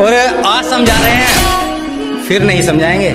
और आज समझा रहे हैं। फिर नहीं समझाएँगे।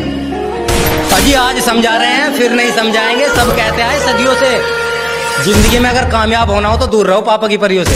अजी, आज समझा रहे हैं, फिर नहीं समझाएँगे। सब कहते हैं सदियों से। ज़िंदगी में अगर कामयाब होना हो तो दूर रहो पापा की परियों से।